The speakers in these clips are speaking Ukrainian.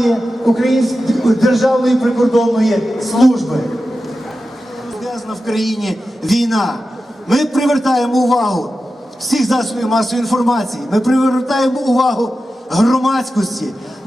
державної української державної прикордонної служби. В країні війна. Ми привертаємо увагу всіх засобів масової інформації. Ми привертаємо увагу громадськості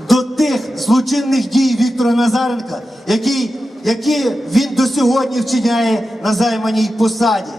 до тих злочинних дій Віктора Назаренка, які, які він до сьогодні вчиняє на займаній посаді.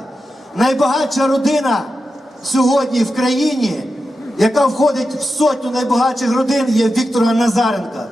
Найбагатша родина сьогодні в країні, яка входить в сотню найбагатших родин, є Віктора Назаренка.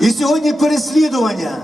І сьогодні переслідування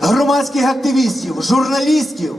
громадських активістів, журналістів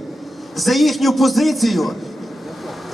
за їхню позицію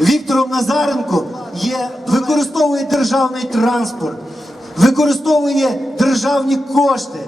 Віктором Назаренком є, використовує державний транспорт, використовує державні кошти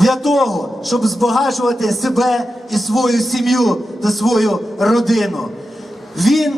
для того, щоб збагачувати себе і свою сім'ю та свою родину. Він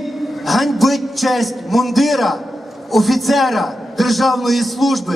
ганьбить честь мундира, офіцера державної служби,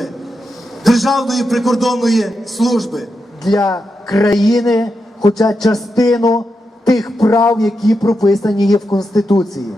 державної прикордонної служби для країни, хоча частину тих прав, які прописані є в Конституції.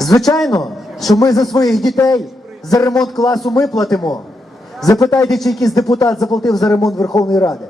Звичайно, що ми за своїх дітей за ремонт класу ми платимо. Запитайте, чи якийсь депутат заплатив за ремонт Верховної Ради.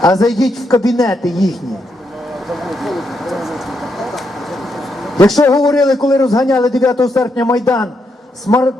А зайдіть в кабінети їхні. Якщо говорили, коли розганяли 9 серпня Майдан.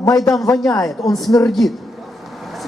Майдан воняє, он смердить.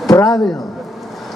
Правильно.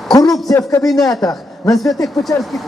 Корупція в кабінетах на святих Печерських